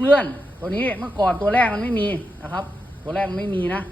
เลื่อนตัวนี้เมื่อก่อนตัวแรกมันไม่มีนะครับ ตัวแรกมันไม่มีนะ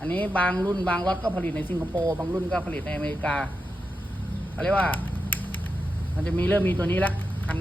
อันนี้บางรุ่นบางรถก็ผลิตในสิงคโปร์บางรุ่นก็ผลิตในอเมริกาเขาเรียกว่า มันจะมีเริ่มมีตัวนี้ละคัน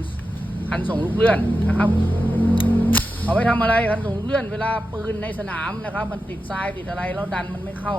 คันส่งลูกเลื่อนนะครับเอาไว้ทำอะไรคันส่งลูกเลื่อนเวลาปืนในสนามนะครับ มันติดทรายติดอะไรแล้วดันมันไม่เข้า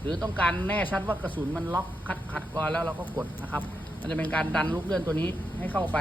หรือต้องการแน่ชัดว่ากระสุนมันล็อกคัดขัดก่อนแล้วเราก็กดนะครับ มันจะเป็นการดันลูกเลื่อนตัวนี้ให้เข้าไป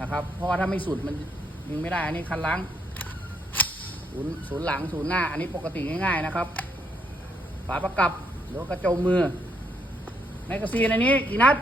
นะครับ เพราะว่าถ้าไม่สุดมัน ยิงไม่ได้ อันนี้คันล้างศูนย์ศูนย์หลังศูนย์หน้า อันนี้ปกติง่ายๆนะครับ ฝาประกับหรือกระโจมมือแมกกาซีนอันนี้กี่นัด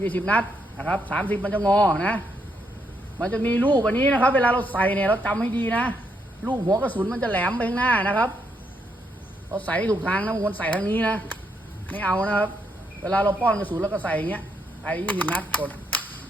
ยี่สิบนัดนะครับสามสิบมันจะงอนะ มันจะมีลูกอันนี้นะครับ เวลาเราใส่เนี่ยเราจำให้ดีนะลูกหัวกระสุนมันจะแหลมไปข้างหน้านะครับ เราใส่ให้ถูกทางนะบางคนใส่ทางนี้นะ ไม่เอานะครับ เวลาเราป้อนกระสุนแล้วก็ใส่อย่างเงี้ยใส่ยี่สิบนัดกด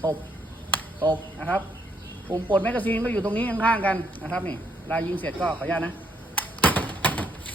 ตบ ตบนะครับปุ่มปลดแมกกาซีนก็อยู่ตรงนี้ข้างๆกันนะครับนี่ลายยิงเสร็จก็ขออนุญาตนะ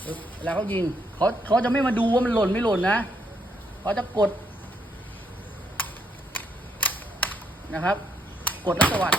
ปึ๊บเวเขายิงเขาเขาจะไม่มาดูว่ามันหล่นไม่หล่นนะเขาจะกดนะครับ กดแล้วสวัด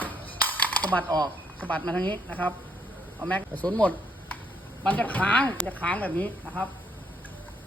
สะบัดออกสะบัดมาทางนี้นะครับเอาแม็กกระสุนหมด มันจะค้างจะค้างแบบนี้นะครับ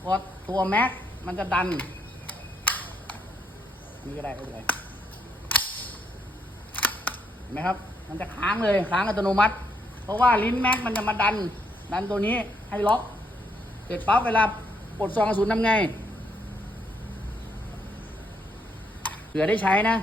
พอตัวแม็กมันจะดันอันนี่ก็ได้ไม่เป็นไร เห็นไหมครับ มันจะค้างเลยค้างอัตโนมัติ เพราะว่าลิ้นแม็กมันจะมาดัน ดันตัวนี้ให้ล็อก เสร็จปั๊บเวลาปลดซองกระสุนทำไงเผื่อได้ใช้นะ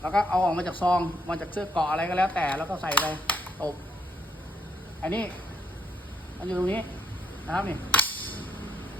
แล้วก็เอาออกมาจากซองมาจากเสื้อเกาะอะไรก็แล้วแต่ แล้วก็ใส่ไปตบอันนี้มันอยู่ตรงนี้นะครับนี่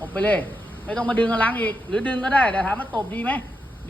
ตบไปเลย ไม่ต้องมาดึงกระลังอีก หรือดึงก็ได้แต่ถามว่าตบดีไหม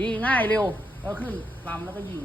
ดีง่ายเร็ว แล้วขึ้นลำแล้วก็ยิง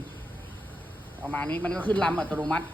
ประมาณนี้มันก็ขึ้นลำอัตโนมัติ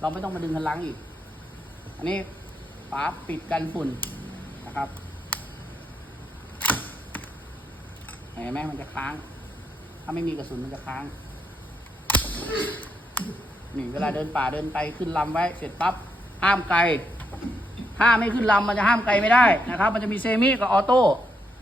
เราไม่ต้องมาดึงกระลังอีก อันนี้ฝาปิดกันฝุ่นนะครับเห็นไหมมันจะค้าง ถ้าไม่มีกระสุนมันจะค้างนี่เวลาเดินป่าเดินไปขึ้นลำไว้ เสร็จปั๊บห้ามไกล ถ้าไม่ขึ้นลำมันจะห้ามไกลไม่ได้นะครับ มันจะมีเซมิกับออโต้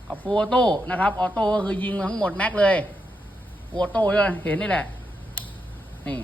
กับฟูออโต้นะครับออโต้ก็คือยิงทั้งหมดแม็กเลยฟูออโต้เห็นนี่แหละ นี่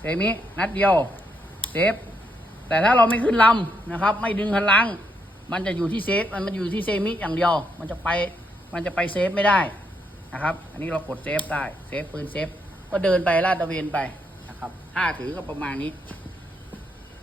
เซมินัดเดียวเซฟแต่ถ้าเราไม่ขึ้นลำนะครับ ไม่ดึงคันลังมันจะอยู่ที่เซฟมันมันอยู่ที่เซมิอย่างเดียว มันจะไปมันจะไปเซฟไม่ได้นะครับ อันนี้เรากดเซฟได้เซฟปืนเซฟก็เดินไปลาดตะเวนไปนะครับถ้าถือก็ประมาณนี้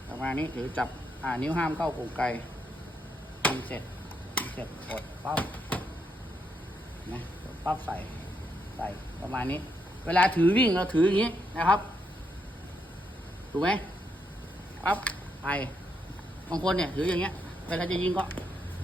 ประมาณนี้ถือจับอ่านิ้วห้ามเข้ากรงไกยิงเสร็จเสร็จกดปั๊บนะปั๊บใส่ ใส่ประมาณนี้ เวลาถือวิ่งเราถืออย่างนี้นะครับ ถูกไหมปั๊บไปบางคนเนี่ยถืออย่างเงี้ยเวลาจะยิงก็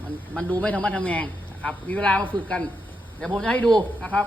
มันมันดูไม่ธรรมะทำแมงนะครับ มีเวลามาฝึกกัน เดี๋ยวผมจะให้ดูนะครับ